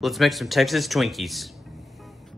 Let's make some Texas Twinkies.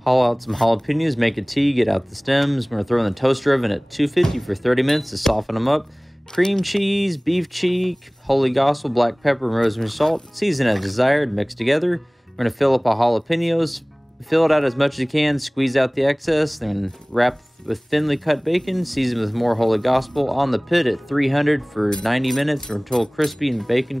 Haul out some jalapenos, make a tea, get out the stems. We're going to throw in the toaster oven at 250 for 30 minutes to soften them up. Cream cheese, beef cheek, holy gospel, black pepper, and rosemary salt. Season as desired, mix together. We're going to fill up our jalapenos, fill it out as much as you can, squeeze out the excess, then wrap with thinly cut bacon, season with more holy gospel on the pit at 300 for 90 minutes or until crispy and bacon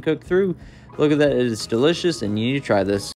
cooked through. Look at that, it is delicious and you need to try this.